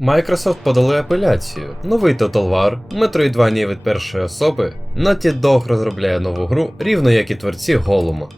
Microsoft подали апеляцію. Новий Total War, Metroidvania від першої особи, Naughty Dog розробляє нову гру, рівно як і творці Голума.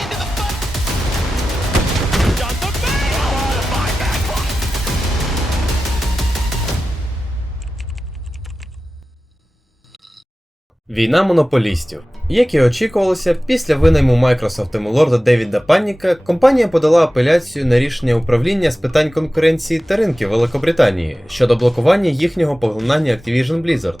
Війна монополістів. Як і очікувалося, після винайму Microsoft лорда Девіда Панніка, компанія подала апеляцію на рішення управління з питань конкуренції та ринків Великобританії щодо блокування їхнього поглинання Activision Blizzard.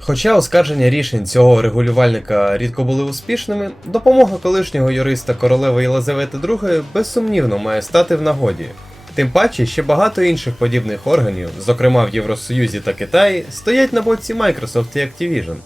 Хоча оскарження рішень цього регулювальника рідко були успішними, допомога колишнього юриста королеви Єлизавети II безсумнівно має стати в нагоді. Тим паче, ще багато інших подібних органів, зокрема в Євросоюзі та Китаї, стоять на боці Microsoft і Activision.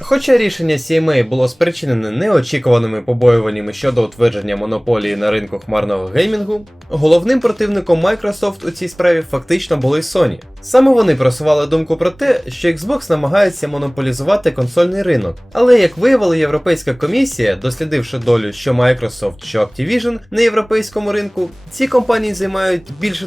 Хоча рішення CMA було спричинене неочікуваними побоюваннями щодо утвердження монополії на ринку хмарного геймінгу, головним противником Microsoft у цій справі фактично були Sony. Саме вони просували думку про те, що Xbox намагається монополізувати консольний ринок. Але як виявила Європейська комісія, дослідивши долю що Microsoft, що Activision на європейському ринку, ці компанії займають більше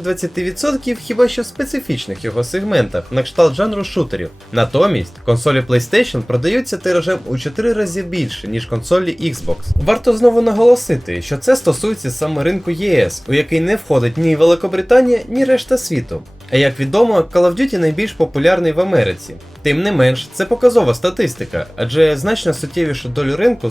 20% хіба що в специфічних його сегментах, на кшталт жанру шутерів. Натомість консолі PlayStation продаються тиражем у 4 рази більше, ніж консолі Xbox. Варто знову наголосити, що це стосується саме ринку ЄС, у який не входить ні Великобританія, ні решта світу. А як відомо, Call of Duty найбільш популярний в Америці. Тим не менш, це показова статистика, адже значно суттєвішу долю ринку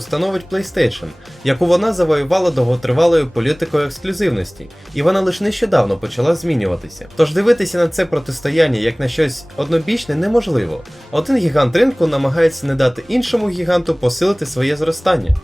становить PlayStation, яку вона завоювала довготривалою політикою ексклюзивності, і вона лише нещодавно почала змінюватися. Тож дивитися на це протистояння як на щось однобічне неможливо. Один гігант ринку намагається не дати іншому гіганту посилити своє зростання.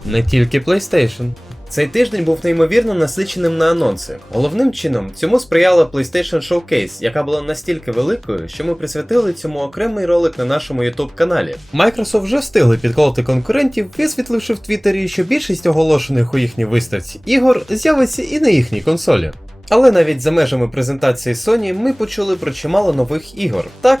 Не тільки PlayStation. Цей тиждень був неймовірно насиченим на анонси. Головним чином цьому сприяла PlayStation Showcase, яка була настільки великою, що ми присвятили цьому окремий ролик на нашому YouTube каналі. Microsoft вже встигли підколоти конкурентів, висвітливши в Твіттері, що більшість оголошених у їхній виставці ігор з'явиться і на їхній консолі. Але навіть за межами презентації Sony ми почули про чимало нових ігор. Так,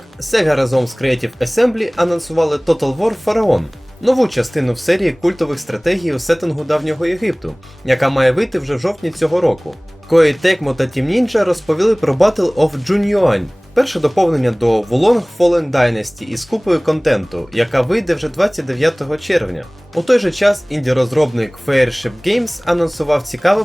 Sega разом з Creative Assembly анонсували Total War Pharaon, нову частину в серії культових стратегій у сеттингу давнього Єгипту, яка має вийти вже в жовтні цього року. Koei Tecmo та Team Ninja розповіли про Battle of Junyuan, перше доповнення до Wulong Fallen Dynasty із купою контенту, яка вийде вже 29 червня. У той же час інді-розробник Fairship Games анонсував цікаве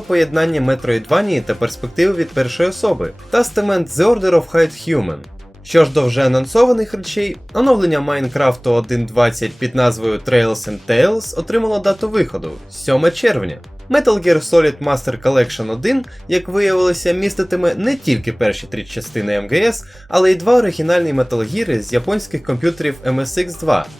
поєднання Metroidvania та перспективи від першої особи, Testament The Order of Hide Human. Що ж до вже анонсованих речей, оновлення Майнкрафту 1.20 під назвою Trails and Tales отримало дату виходу 7 червня. Metal Gear Solid Master Collection 1, як виявилося, міститиме не тільки перші три частини МГС, але й два оригінальні Metal Gear з японських комп'ютерів MSX2.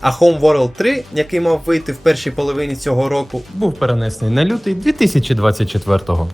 А Homeworld 3, який мав вийти в першій половині цього року, був перенесений на лютий 2024-го.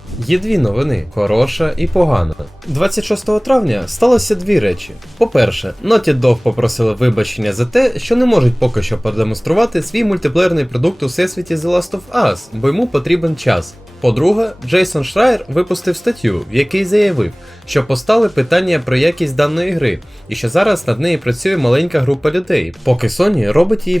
Є дві новини хороша і погана. 26 травня сталося дві речі. По-перше, Naughty Dog попросили вибачення за те, що не можуть поки що продемонструвати свій мультиплеєрний продукт у всесвіті The Last of Us, бо йому потрібен час. По-друге, Джейсон Шрайер випустив статтю, в якій заявив, що постали питання про якість даної гри, і що зараз над нею працює маленька група людей, поки Sony робить її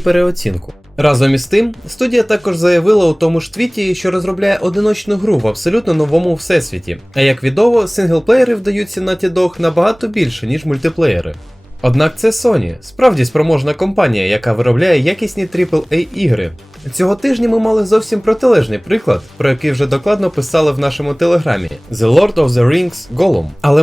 переоцінку. Разом із тим, студія також заявила у тому ж твіті, що розробляє одиночну гру в абсолютно новому всесвіті. А як відомо, синглплеєри вдаються на Dog набагато більше, ніж мультиплеєри. Однак це Sony, справді спроможна компанія, яка виробляє якісні AAA ігри. Цього тижня ми мали зовсім протилежний приклад, про який вже докладно писали в нашому телеграмі The Lord of the Rings Gollum. Але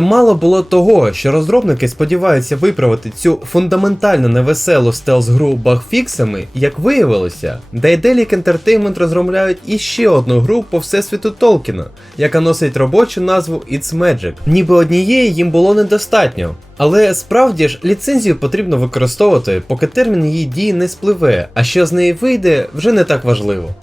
мало було того, що розробники сподіваються виправити цю фундаментально невеселу стелс-гру багфіксами, як виявилося, Daedalic Entertainment розробляють іще одну гру по всесвіту Толкіна, яка носить робочу назву It's Magic. Ніби однієї їм було недостатньо. Але справді ж ліцензію потрібно використовувати, поки термін її дії не спливе, а що з неї вийде, вже не так важливо.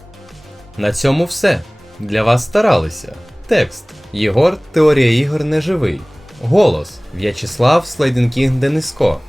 На цьому все. Для вас старалися. Текст Єгор Теорія ігор неживий. Голос В'ячеслав Слейденкінг Дениско.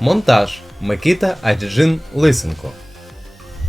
Монтаж Микита Аджин Лисенко.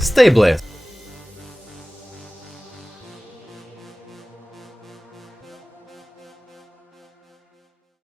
Stay blessed!